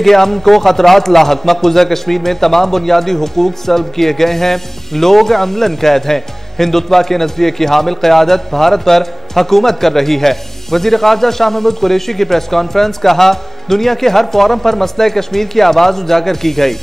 کے امن کو خطرات لاحق۔ مقبوضہ کشمیر میں تمام بنیادی حقوق سلب کیے گئے ہیں۔ لوگ عملاً قید ہیں۔ ہندوتوا کے نظریے کی حامل قیادت بھارت پر حکومت کر رہی ہے۔ وزیر خارجہ شاہ محمود قریشی کی پریس کانفرنس کہا، دنیا کے ہر فورم پر مسئلہ کشمیر کی آواز اجاگر کی گئی۔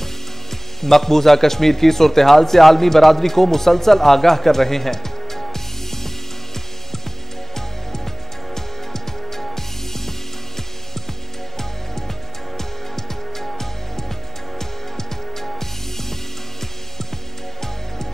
مقبوضہ کشمیر کی صورتحال سے عالمی برادری کو مسلسل آگاہ کر رہے ہیں۔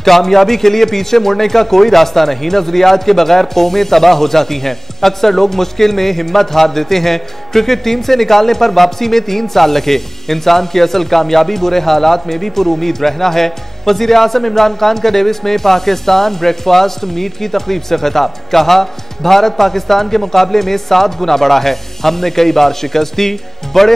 کامیابی کے لیے پیچھے مڑنے کا کوئی راستہ نہیں۔ نظریات کے بغیر قومیں تباہ ہو جاتی ہیں۔ اکثر لوگ مشکل میں ہمت ہار دیتے ہیں۔ کرکٹ ٹیم سے نکالنے پر واپسی میں تین سال لگے۔ انسان کی اصل کامیابی برے حالات میں بھی پر امید رہنا ہے۔ وزیر اعظم عمران خان کا ڈیوس میں پاکستان بریک فاسٹ میٹ کی تقریب سے خطاب۔ کہا، بھارت پاکستان کے مقابلے میں سات گنا بڑا ہے۔ ہم نے کئی بار شکست دی۔ بڑے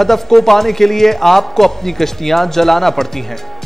ہدف کو پانے کے لیے آپ کو اپنی کشتیاں جلانا پڑتی ہیں۔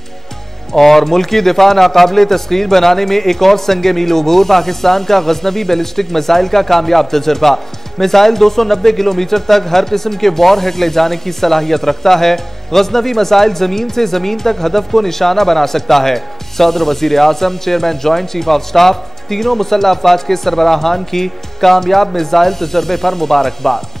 اور ملکی دفاع ناقابل تسخیر بنانے میں ایک اور سنگ میل عبور، پاکستان کا غزنوی بیلسٹک میزائل کا کامیاب تجربہ۔ میزائل دو سو نبے کلومیٹر تک ہر قسم کے وار ہیڈ لے جانے کی صلاحیت رکھتا ہے۔ غزنوی میزائل زمین سے زمین تک ہدف کو نشانہ بنا سکتا ہے۔ صدر وزیر اعظم، chairman, joint chief of staff, تینوں مسلح افواج کے سربراہان کی کامیاب میزائل تجربے پر مبارکباد۔